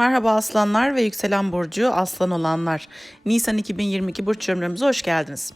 Merhaba aslanlar ve yükselen burcu aslan olanlar. Nisan 2022 burç yorumlarımıza hoş geldiniz.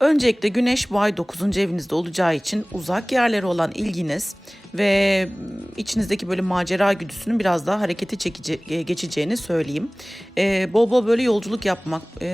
Öncelikle güneş bu ay 9. evinizde olacağı için uzak yerlere olan ilginiz ve içinizdeki böyle macera güdüsünün biraz daha harekete çekici, e, geçeceğini söyleyeyim. Ee, bol bol böyle yolculuk yapmak e,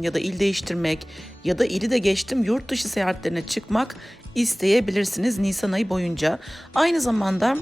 ya da il değiştirmek ya da ili de geçtim yurt dışı seyahatlerine çıkmak isteyebilirsiniz Nisan ayı boyunca. Aynı zamanda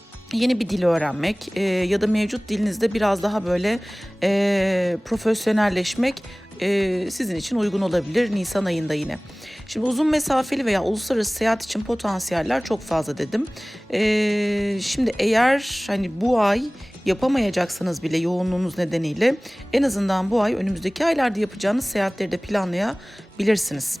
yeni bir dil öğrenmek e, ya da mevcut dilinizde biraz daha böyle e, profesyonelleşmek e, sizin için uygun olabilir Nisan ayında yine. Şimdi uzun mesafeli veya uluslararası seyahat için potansiyeller çok fazla dedim. E, şimdi eğer hani bu ay yapamayacaksanız bile yoğunluğunuz nedeniyle en azından bu ay önümüzdeki aylarda yapacağınız seyahatleri de planlayabilirsiniz.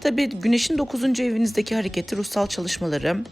Tabii güneşin 9. evinizdeki hareketi ruhsal çalışmaları,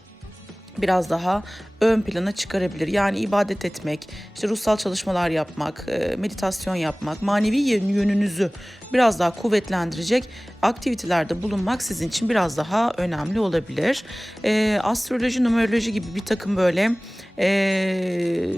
biraz daha ön plana çıkarabilir. Yani ibadet etmek, işte ruhsal çalışmalar yapmak, e, meditasyon yapmak, manevi yönünüzü biraz daha kuvvetlendirecek aktivitelerde bulunmak sizin için biraz daha önemli olabilir. E, astroloji, numeroloji gibi bir takım böyle e,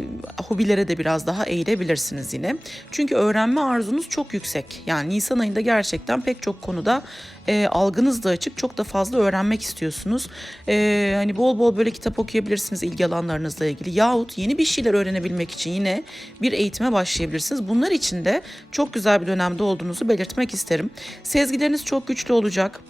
hobilere de biraz daha eğilebilirsiniz yine. Çünkü öğrenme arzunuz çok yüksek. Yani Nisan ayında gerçekten pek çok konuda e, algınız da açık. Çok da fazla öğrenmek istiyorsunuz. E, hani bol bol böyle kitap okuyabilirsiniz ilgi alanlarınızla ilgili. Yahut yeni bir şeyler öğrenebilmek için yine bir eğitime başlayabilirsiniz. Bunlar için de çok güzel bir dönemde olduğunuzu belirtmek isterim. Sezgileriniz çok güçlü olacak.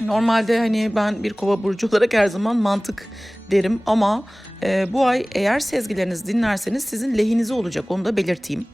Normalde hani ben bir kova burcu olarak her zaman mantık derim ama e, bu ay eğer sezgilerinizi dinlerseniz sizin lehinize olacak onu da belirteyim.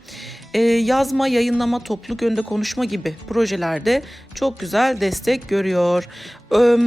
E, yazma, yayınlama, topluluk önünde konuşma gibi projelerde çok güzel destek görüyor.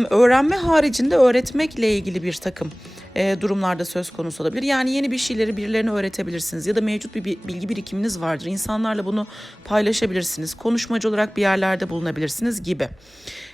Öğrenme haricinde öğretmekle ilgili bir takım e, durumlarda söz konusu olabilir. Yani yeni bir şeyleri birilerine öğretebilirsiniz ya da mevcut bir bilgi birikiminiz vardır. İnsanlarla bunu paylaşabilirsiniz. Konuşmacı olarak bir yerlerde bulunabilirsiniz gibi.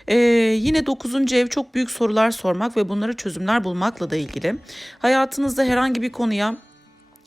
Ee, yine 9. ev çok büyük sorular sormak ve bunlara çözümler bulmakla da ilgili. Hayatınızda herhangi bir konuya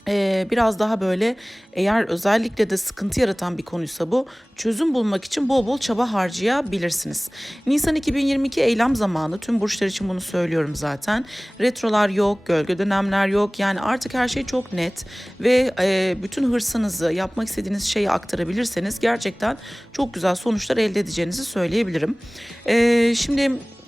ee, biraz daha böyle eğer özellikle de sıkıntı yaratan bir konuysa bu çözüm bulmak için bol bol çaba harcayabilirsiniz. Nisan 2022 eylem zamanı tüm burçlar için bunu söylüyorum zaten. Retrolar yok, gölge dönemler yok yani artık her şey çok net ve e, bütün hırsınızı yapmak istediğiniz şeyi aktarabilirseniz gerçekten çok güzel sonuçlar elde edeceğinizi söyleyebilirim. E, şimdi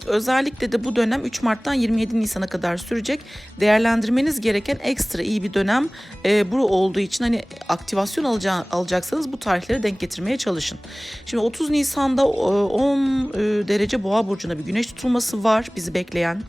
Özellikle de bu dönem 3 Mart'tan 27 Nisan'a kadar sürecek. Değerlendirmeniz gereken ekstra iyi bir dönem e, bu olduğu için hani aktivasyon alacağı, alacaksanız bu tarihlere denk getirmeye çalışın. Şimdi 30 Nisan'da 10 e, derece boğa burcunda bir güneş tutulması var bizi bekleyen.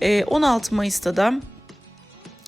E, 16 Mayıs'ta da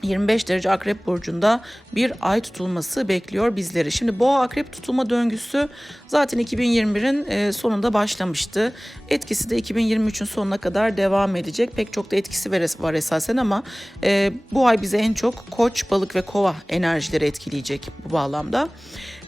25 derece akrep burcunda bir ay tutulması bekliyor bizleri. Şimdi boğa akrep tutulma döngüsü zaten 2021'in e, sonunda başlamıştı. Etkisi de 2023'ün sonuna kadar devam edecek. Pek çok da etkisi var esasen ama e, bu ay bize en çok koç, balık ve kova enerjileri etkileyecek bu bağlamda.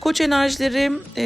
Koç enerjileri e,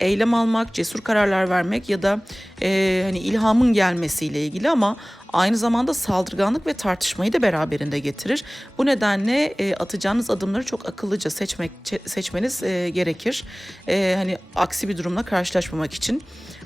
eylem almak, cesur kararlar vermek ya da e, hani ilhamın gelmesiyle ilgili ama aynı zamanda saldırganlık ve tartışmayı da beraberinde getirir. Bu nedenle e, atacağınız adımları çok akıllıca seçmek seçmeniz e, gerekir. E, hani aksi bir durumla karşılaşmamak için.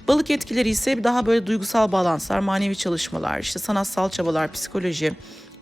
Balık etkileri ise daha böyle duygusal balanslar, manevi çalışmalar, işte sanatsal çabalar, psikoloji,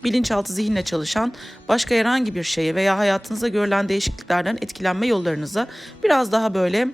bilinçaltı zihinle çalışan başka herhangi bir şeye veya hayatınızda görülen değişikliklerden etkilenme yollarınıza biraz daha böyle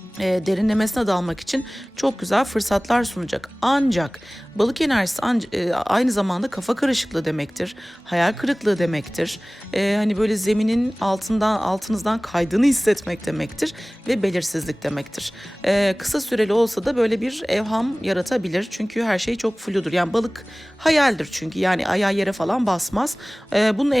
e, derinlemesine dalmak için çok güzel fırsatlar sunacak. Ancak balık enerjisi e, aynı zamanda kafa karışıklığı demektir. Hayal kırıklığı demektir. E, hani böyle zeminin altından altınızdan kaydığını hissetmek demektir ve belirsizlik demektir. E, kısa süreli olsa da böyle bir evham yaratabilir. Çünkü her şey çok fludur. Yani balık hayaldir çünkü. Yani ayağı yere falan basmaz. E, bunun e,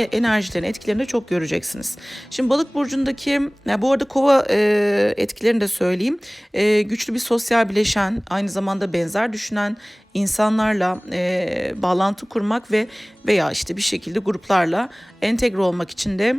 enerjilerini, etkilerini çok göreceksiniz. Şimdi balık burcundaki, yani bu arada kova e, etkilerini de söyleyeyim söyleyeyim. E, güçlü bir sosyal bileşen, aynı zamanda benzer düşünen insanlarla e, bağlantı kurmak ve veya işte bir şekilde gruplarla entegre olmak için de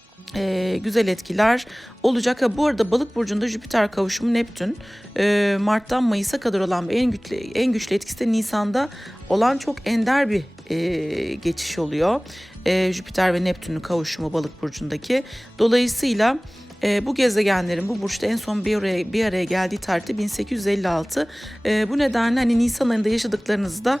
e, güzel etkiler olacak. Ha, bu arada Balık burcunda Jüpiter kavuşumu Neptün e, Mart'tan Mayıs'a kadar olan en güçlü en güçlü etkisi de Nisan'da olan çok ender bir e, geçiş oluyor. E, Jüpiter ve Neptün'ün kavuşumu Balık burcundaki. Dolayısıyla e, bu gezegenlerin bu burçta en son bir araya, bir araya geldiği tarihte 1856. E, bu nedenle hani Nisan ayında yaşadıklarınızı da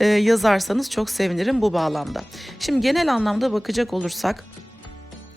e, yazarsanız çok sevinirim bu bağlamda. Şimdi genel anlamda bakacak olursak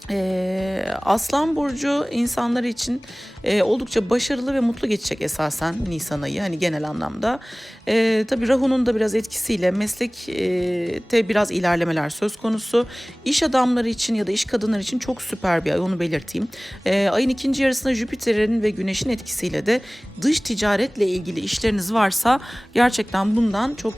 Ee, Aslan burcu insanları için e, oldukça başarılı ve mutlu geçecek esasen Nisan ayı hani genel anlamda. E, tabii Rahu'nun da biraz etkisiyle meslekte biraz ilerlemeler söz konusu. İş adamları için ya da iş kadınları için çok süper bir ay onu belirteyim. E, ayın ikinci yarısında Jüpiter'in ve Güneş'in etkisiyle de dış ticaretle ilgili işleriniz varsa gerçekten bundan çok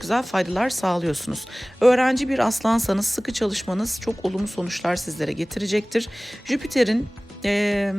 güzel faydalar sağlıyorsunuz. Öğrenci bir aslansanız sıkı çalışmanız çok olumlu sonuçlar sizlere getirecektir. Jüpiter'in e,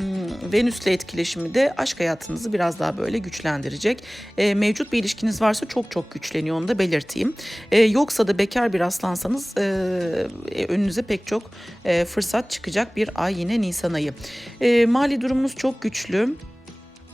Venüs'le etkileşimi de aşk hayatınızı biraz daha böyle güçlendirecek. E, mevcut bir ilişkiniz varsa çok çok güçleniyor onu da belirteyim. E, yoksa da bekar bir aslansanız e, önünüze pek çok e, fırsat çıkacak bir ay yine Nisan ayı. E, mali durumunuz çok güçlü.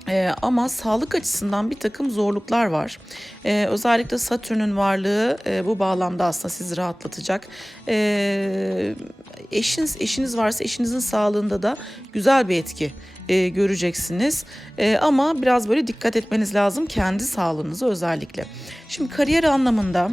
Ee, ama sağlık açısından bir takım zorluklar var. Ee, özellikle Satürn'ün varlığı e, bu bağlamda aslında sizi rahatlatacak. Ee, eşiniz eşiniz varsa eşinizin sağlığında da güzel bir etki e, göreceksiniz. E, ama biraz böyle dikkat etmeniz lazım kendi sağlığınıza özellikle. Şimdi kariyer anlamında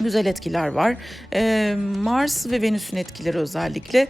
güzel etkiler var. Ee, Mars ve Venüs'ün etkileri özellikle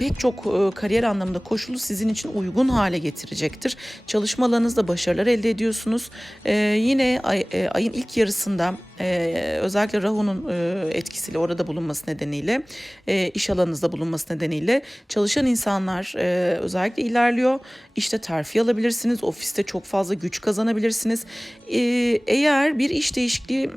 pek çok e, kariyer anlamında koşulu sizin için uygun hale getirecektir. Çalışma alanınızda başarılar elde ediyorsunuz. Ee, yine e, ayın ilk yarısında e, özellikle Rahu'nun e, etkisiyle orada bulunması nedeniyle e, iş alanınızda bulunması nedeniyle çalışan insanlar e, özellikle ilerliyor. İşte terfi alabilirsiniz. Ofiste çok fazla güç kazanabilirsiniz. E, eğer bir iş değişikliği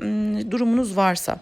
durumunuz varsa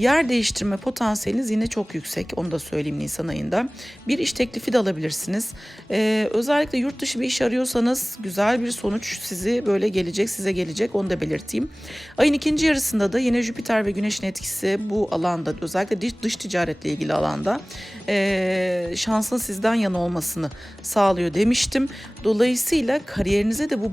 Yer değiştirme potansiyeliniz yine çok yüksek. Onu da söyleyeyim Nisan ayında. Bir iş teklifi de alabilirsiniz. Ee, özellikle yurt dışı bir iş arıyorsanız güzel bir sonuç sizi böyle gelecek, size gelecek. Onu da belirteyim. Ayın ikinci yarısında da yine Jüpiter ve Güneş'in etkisi bu alanda özellikle dış, dış ticaretle ilgili alanda e, şansın sizden yana olmasını sağlıyor demiştim. Dolayısıyla kariyerinize de bu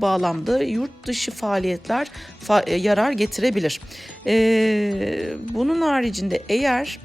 bağlamda yurt dışı faaliyetler fa- yarar getirebilir. E, bunun haricinde eğer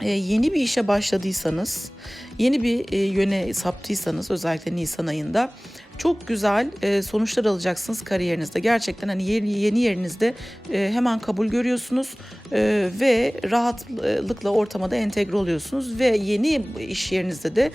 e, yeni bir işe başladıysanız, yeni bir e, yöne saptıysanız özellikle Nisan ayında çok güzel e, sonuçlar alacaksınız kariyerinizde. Gerçekten hani yeni, yeni yerinizde hemen kabul görüyorsunuz ve rahatlıkla ortama da entegre oluyorsunuz ve yeni iş yerinizde de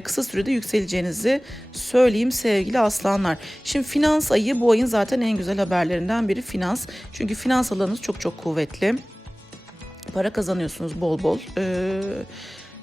kısa sürede yükseleceğinizi söyleyeyim sevgili aslanlar. Şimdi finans ayı bu ayın zaten en güzel haberlerinden biri finans. Çünkü finans alanınız çok çok kuvvetli para kazanıyorsunuz bol bol. Ee,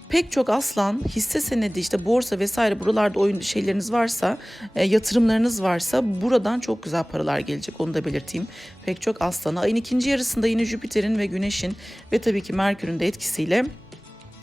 pek çok aslan hisse senedi işte borsa vesaire buralarda oyun şeyleriniz varsa e, yatırımlarınız varsa buradan çok güzel paralar gelecek onu da belirteyim. Pek çok aslana ayın ikinci yarısında yine Jüpiter'in ve Güneş'in ve tabii ki Merkür'ün de etkisiyle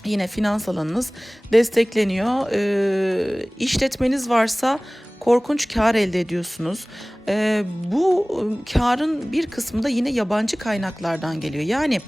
yine finans alanınız destekleniyor. Ee, işletmeniz varsa korkunç kar elde ediyorsunuz. Ee, bu karın bir kısmı da yine yabancı kaynaklardan geliyor. Yani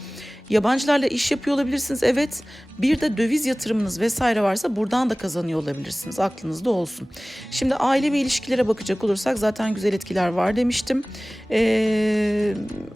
Yabancılarla iş yapıyor olabilirsiniz evet. Bir de döviz yatırımınız vesaire varsa buradan da kazanıyor olabilirsiniz. Aklınızda olsun. Şimdi aile ve ilişkilere bakacak olursak zaten güzel etkiler var demiştim. Ee,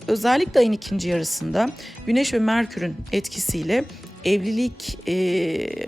özellikle ayın ikinci yarısında Güneş ve Merkür'ün etkisiyle evlilik e,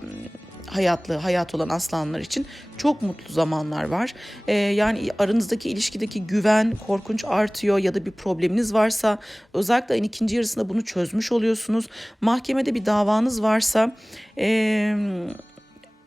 hayatlı hayat olan aslanlar için çok mutlu zamanlar var. Ee, yani aranızdaki ilişkideki güven korkunç artıyor ya da bir probleminiz varsa özellikle ayın ikinci yarısında bunu çözmüş oluyorsunuz. Mahkemede bir davanız varsa ee,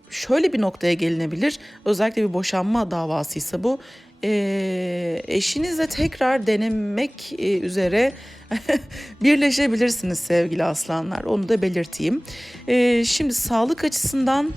şöyle bir noktaya gelinebilir. Özellikle bir boşanma davasıysa bu e, eşinizle tekrar denemek e, üzere birleşebilirsiniz sevgili aslanlar. Onu da belirteyim. E, şimdi sağlık açısından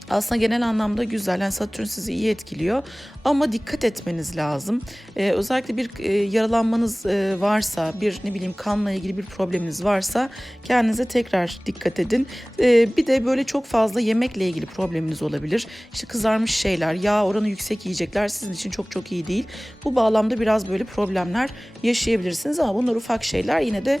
aslında genel anlamda güzel. Yani Satürn sizi iyi etkiliyor. Ama dikkat etmeniz lazım. Ee, özellikle bir e, yaralanmanız e, varsa, bir ne bileyim kanla ilgili bir probleminiz varsa kendinize tekrar dikkat edin. Ee, bir de böyle çok fazla yemekle ilgili probleminiz olabilir. İşte kızarmış şeyler, yağ oranı yüksek yiyecekler sizin için çok çok iyi değil. Bu bağlamda biraz böyle problemler yaşayabilirsiniz ama bunlar ufak şeyler. Yine de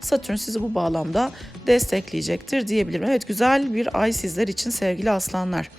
Satürn sizi bu bağlamda destekleyecektir diyebilirim. Evet güzel bir ay sizler için sevgili aslanlar.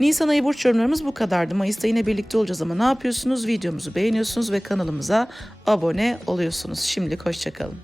Nisan ayı burç yorumlarımız bu kadardı. Mayıs'ta yine birlikte olacağız ama ne yapıyorsunuz? Videomuzu beğeniyorsunuz ve kanalımıza abone oluyorsunuz. Şimdilik hoşçakalın.